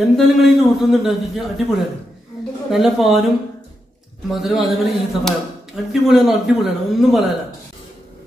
എന്തായാലും നിങ്ങൾ ഈ നോട്ടൊന്നും അടിപൊളിയാണ്. നല്ല പാലും മധുരം അതേപോലെ ഈത്തപ്പഴം. അടിപൊളിയാണ് അടിപൊളിയാണ്. ഒന്നും പറയാല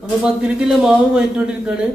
അപ്പൊ പത്തിരിക്കില്ല മാവ് വയറ്റോണ്ടിരിക്കാണ്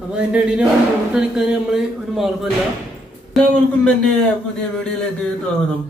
അപ്പൊ അതിന്റെ ഇടയിൽ നോട്ടടിക്കാൻ നമ്മൾ ഒരു മാർഗമല്ല. എല്ലാവർക്കും എന്റെ പുതിയ വീഡിയോയിലേക്ക് സ്വാഗതം.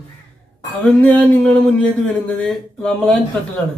അപ്പൊ ഇന്ന് ഞാൻ നിങ്ങളുടെ മുന്നിലേക്ക് വരുന്നത് റമലാൻ പെട്ടലാണ്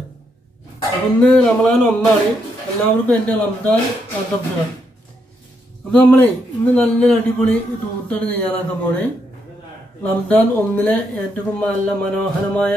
അപ്പൊ ഇന്ന് റമലാൻ ഒന്നാണ്. എല്ലാവർക്കും എന്റെ റംസാൻ ആശംസകൾ. അപ്പൊ നമ്മളെ ഇന്ന് നല്ലൊരു അടിപൊളി ടൂത്താണ് തയ്യാറാക്കാൻ പോണേ. റംദാൻ ഒന്നിലെ ഏറ്റവും നല്ല മനോഹരമായ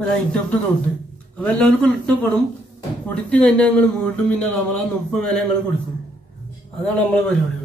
ഒരു ഐറ്റം തൂത്ത് അപ്പൊ എല്ലാവർക്കും ഇഷ്ടപ്പെടും. കുടിച്ചു കഴിഞ്ഞാൽ ഞങ്ങൾ വീണ്ടും പിന്നെ റമലാൻ മുപ്പത് വില ഞങ്ങൾ കൊടുക്കും. അതാണ് നമ്മളെ പരിപാടികൾ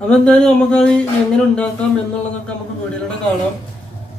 അപ്പൊ എന്തായാലും നമുക്കത് എങ്ങനെ ഉണ്ടാക്കാം എന്നുള്ളതൊക്കെ നമുക്ക് വീഡിയോയിലൂടെ കാണാം.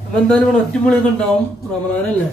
അപ്പൊ എന്തായാലും ഇവിടെ ഒറ്റമുളിയൊക്കെ ഉണ്ടാവും റമലാനല്ലേ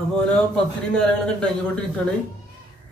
അപ്പൊ ഓരോ പത്തിരി നേരങ്ങളൊക്കെ ഉണ്ടാക്കിക്കൊണ്ടിരിക്കുകയാണ്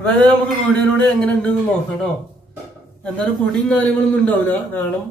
അപ്പൊ അതായത് നമുക്ക് വീഡിയോയിലൂടെ എങ്ങനെ ഉണ്ടെന്ന് നോക്കാം കേട്ടോ എന്തായാലും പൊടിയും കാര്യങ്ങളൊന്നും ഉണ്ടാവില്ല കാരണം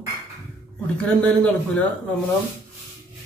കുടിക്കൽ എന്തായാലും നടക്കില്ല റമലാൻ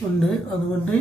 ഉണ്ട്. അതുകൊണ്ട്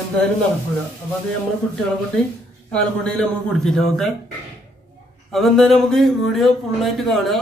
എന്തായാലും നടക്കില്ല അപ്പൊ അത് നമ്മളെ കുട്ടികളെ കൊണ്ട് ആലപ്പുഴയിൽ നമുക്ക് കുടിപ്പിക്കാം ഓക്കെ? അപ്പൊ എന്തായാലും നമുക്ക് വീഡിയോ ഫുള്ളായിട്ട് കാണുക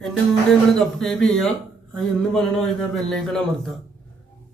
എന്റെ വീഡിയോ നിങ്ങൾ സബ്സ്ക്രൈബ് ചെയ്യുക. അത് എന്ന് പറയണ വഴിക്കാൻ ബെല്ലൈക്കൺ അമർത്തുക.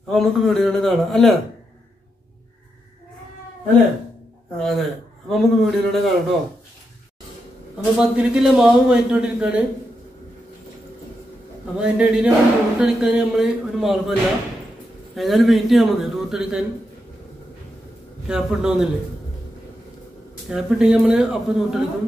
അപ്പൊ നമുക്ക് വീഡിയോകൾ കാണാം. അല്ലേ? അല്ലേ? അതെ. അപ്പൊ നമുക്ക് വീഡിയോയിലൂടെ കാണാം കേട്ടോ അപ്പൊ പത്തിരിക്കില്ല മാവ് വയറ്റോണ്ടിരിക്കാണ് അപ്പൊ അതിന്റെ ഇടയിൽ തൂത്തടിക്കാൻ നമ്മൾ ഒരു മാർഗമല്ല. ഏതായാലും വെയിറ്റ് ചെയ്യാൻ മതി. തൂത്തടിക്കാൻ ക്യാപ്പ് ഉണ്ടോന്നില്ലേ ക്യാപ്പ് ഇട്ടെങ്കിൽ നമ്മൾ അപ്പൊ തൂത്തടിക്കും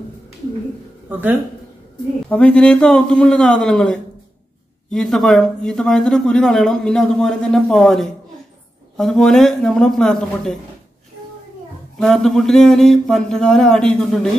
ഓക്കെ അപ്പൊ ഇതിലേക്ക് ഔത്തുമുള്ള സാധനങ്ങൾ. ഈത്തപ്പഴം. ഈത്തപ്പഴത്തിന് കുരു കളയണം പിന്നെ അതുപോലെ തന്നെ പാൽ. അതുപോലെ നമ്മുടെ പ്ലാത്തപ്പൊട്ട് പ്ലാത്തപ്പൊട്ടിൽ ഞാൻ പഞ്ചസാര ആഡ് ചെയ്തിട്ടുണ്ട്.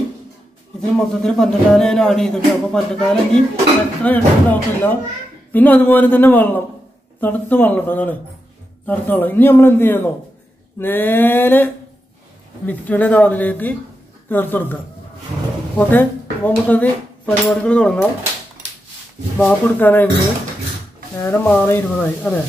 ഇതിന് മൊത്തത്തിൽ പഞ്ചസാര ഞാൻ ആഡ് ചെയ്തിട്ടുണ്ട്. അപ്പൊ പഞ്ചസാര ഇനി എടുക്കേണ്ട ആവശ്യമില്ല പിന്നെ അതുപോലെ തന്നെ വെള്ളം. തണുത്ത വെള്ളം കേട്ടോ അതാണ് തണുത്ത വെള്ളം. ഇനി നമ്മൾ എന്ത് ചെയ്യുന്നു? നേരെ മിക്സിയുടെ താളിലേക്ക് ചേർത്ത് കൊടുക്കാം ഓക്കെ? നമുക്കത് പരിപാടികൾ തുടങ്ങാം. ബാപ്പ് എടുക്കാനായിട്ട് നേരെ മാറി ഇരുപതായി. അതെ.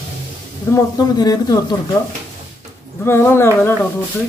ഇത് മൊത്തം ഇതിലേക്ക് ചേർത്ത് കൊടുക്കുക. ഇത് വേണം ലെവലാട്ടോ തൂത്ത്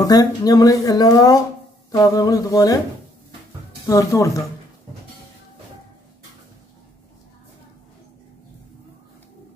ഓക്കെ? ഇനി നമ്മൾ എല്ലാ സാധനങ്ങളും ഇതുപോലെ ചേർത്ത് കൊടുക്കാം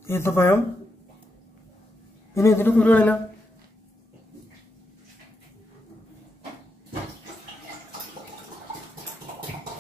ഈത്തപ്പഴം. ഇനി ഇതിന് കുരുകളില്ല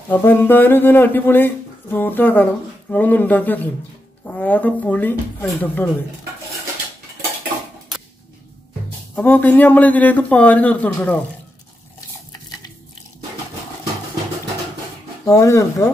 അപ്പൊ എന്തായാലും ഇതിന് അടിപൊളി സൂട്ടാക്കണം നിങ്ങളൊന്ന് ഉണ്ടാക്കി വെക്കും ആകെ പൊളി ഐറ്റത്തുള്ളത് അപ്പൊ പിന്നെ നമ്മൾ ഇതിലേക്ക് പാൽ ചേർത്ത് കൊടുക്കട്ടോ പാൽ ചേർക്കുക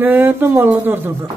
ലേറ്റം വെള്ളം ചേർത്ത് കൊടുക്കുക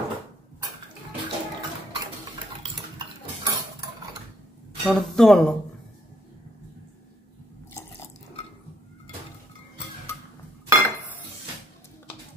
തണുത്ത വെള്ളം.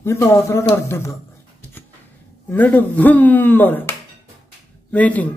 ഈ പാത്രം തടുത്തേക്കുക എന്നിട്ട് ഗുമ്മന വെയിറ്റിംഗ്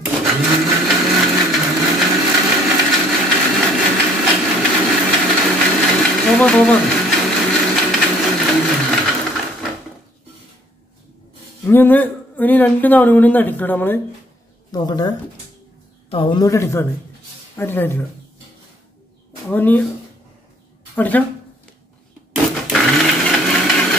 തോമ തോമ ഇനി ഒന്ന് ഇനി രണ്ട് തവണ കൂടി ഒന്ന് അടിക്കണം നമ്മൾ നോക്കട്ടെ. ആ ഒന്നുകൂടി അടിക്കാണ് അടിക്കാം അടിക്കാം അപ്പോൾ ഇനി അടിക്കാം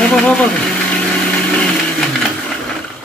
അപ്പൊ അപ്പൊ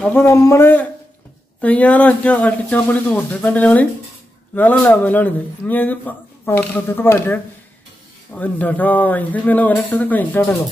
അപ്പൊ നമ്മൾ തയ്യാറാക്കിയ അടിച്ചാപ്പണി തോട്ട് കണ്ടില്ല വേറെ ലെവലാണിത്. ഇനി അത് പാത്രത്തേക്ക് മാറ്റാൻ മാറ്റേ. ഇത് ഇങ്ങനെ ഒരട്ടത് കഴിഞ്ഞിട്ടാണല്ലോ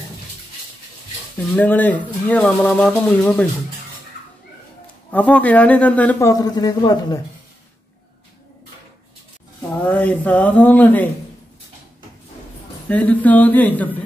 പിന്നെ നിങ്ങൾ ഈ റമറാമാസം മുഴുവൻ പൈസ അപ്പൊ ഓക്കെ ഞാനിത് എന്തായാലും പാത്രത്തിലേക്ക് മാറ്റണേ ആ ഇതാതോന്നേ എടുത്താദ്യ ഐറ്റപ്പ്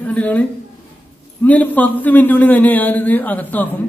ഇനി ഒരു പത്ത് മിനിറ്റ് കൂടി തന്നെ ഞാനിത് അകത്താക്കും.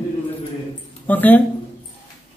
ഓക്കെ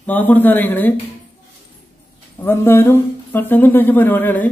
മാപ്പ് കൊടുക്കാനായിക്കണേ അപ്പൊ എന്തായാലും പെട്ടെന്ന് ഉണ്ടാക്കിയ പരിപാടിയാണ്.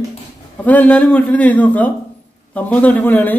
അപ്പൊ എല്ലാവരും വീട്ടിൽ ചെയ്ത് നോക്കാം സംഭവം അടിപൊളിയാണ്.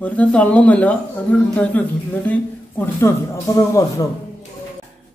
ഒരു തള്ളൊന്നുമില്ല അത് ഉണ്ടാക്കി നോക്കി എന്നിട്ട് കുടിച്ചു നോക്കി അപ്പൊ നമുക്ക് മനസ്സിലാവും.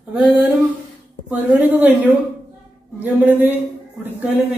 അപ്പൊ ഏതായാലും പരിപാടിയൊക്കെ കഴിഞ്ഞു. നമ്മളിത് കുടിക്കാനും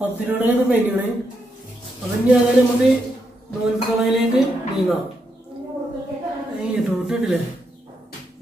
പത്ത് രൂപയൊക്കെ കഴിഞ്ഞാണ് അപ്പൊ ഇനി ഏതായാലും നമുക്ക് നോൽപ്പ് കളയിലേക്ക് നീങ്ങാം. ഈ തൊട്ടിട്ടില്ലേ?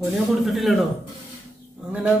ഓനെ കൊടുത്തിട്ടില്ല കേട്ടോ അങ്ങനെ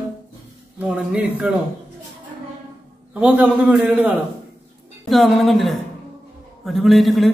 നുണഞ്ഞിരിക്കണോ അപ്പോൾ നമുക്ക് വീഡിയോയിൽ കാണാം. അങ്ങനെ കണ്ടില്ലേ? അടിപൊളിയായിട്ടിക്കണ്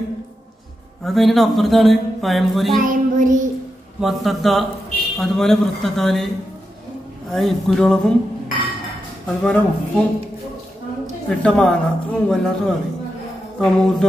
അത് കഴിഞ്ഞിട്ട് അപ്പുറത്താണ് പയംപൊരി വത്തത്ത അതുപോലെ വൃത്തക്കാൽ ഈ കുരുളകും അതുപോലെ ഉപ്പും ഇട്ട മാങ്ങ. വല്ലാത്ത മാങ്ങ കമൂത്ത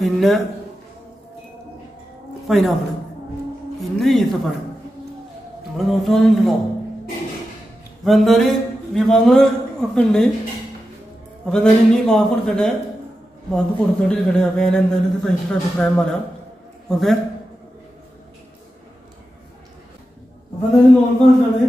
പിന്നെ പൈനാപ്പിൾ പിന്നെ ഈത്തപ്പഴം. നമ്മൾ നോക്കുന്നുണ്ടല്ലോ അപ്പം എന്തായാലും വിഭവങ്ങൾ ഒക്കെ ഉണ്ട് അപ്പം എന്തായാലും ഇനി വാക്ക് കൊടുക്കട്ടെ. വാക്ക് കൊടുത്തോണ്ടിരിക്കട്ടെ. അപ്പം ഞാൻ എന്തായാലും ഇത് കഴിച്ചിട്ട് അഭിപ്രായം പറയാം. ഓക്കെ? അപ്പൊ എന്തായാലും നോമ്പ് കൊടുക്കാണ്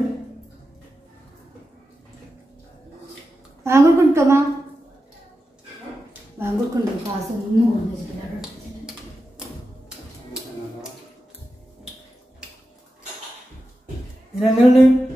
കൊടുക്കണ്ടോ? ഒന്നും ഉം.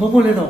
നമ്മ പൊളിയിടോ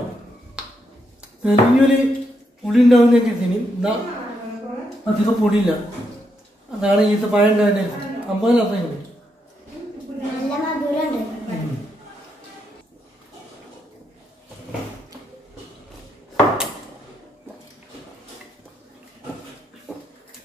ചെറിയൊരു പുളി ഉണ്ടാവുന്ന കരുതിന് എന്നാ അധികം പൊടിയില്ല അതാണ് ഈത്ത പഴം ഉണ്ടാവുന്ന. അമ്പത് അപ്പം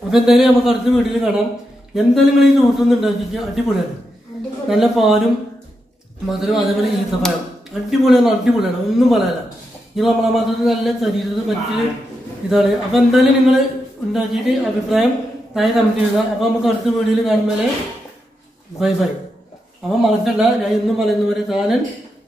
അപ്പൊ എന്തായാലും നമുക്ക് അടുത്ത വീട്ടിൽ കാണാം. എന്തായാലും നിങ്ങൾ ഈ നോട്ടൊന്നും ഉണ്ടാക്കിയിട്ട് അടിപൊളിയാണ്. നല്ല പാലും മധുരം അതേപോലെ ഈത്തപ്പഴം അടിപൊളിയാണ് അടിപൊളിയാണ്. ഒന്നും പറയാനില്ല നിങ്ങൾ നമ്മളെ മാത്രം നല്ല ശരീരത്തിൽ പറ്റിയ ഇതാണ്. അപ്പൊ എന്തായാലും നിങ്ങൾ ഉണ്ടാക്കിയിട്ട് അഭിപ്രായം താഴെ കമന്റ് ചെയ്യുക. അപ്പൊ നമുക്ക് അടുത്ത വീഡിയോയിൽ കാണുമ്പോൾ ബൈ ബൈ അപ്പൊ മറക്കണ്ട ഞാൻ എന്നും പറയുന്ന പോലെ ചാനൽ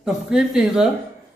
സബ്സ്ക്രൈബ് ചെയ്യുക.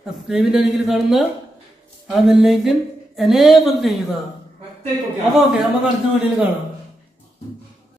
സബ്സ്ക്രൈബിന്റെ അരികിൽ കാണുന്ന ആ ബെല്ലൈക്കൻ എനേബിൾ ചെയ്യുക. അപ്പൊ ഓക്കെ നമുക്ക് അടുത്ത വീഡിയോയിൽ കാണാം.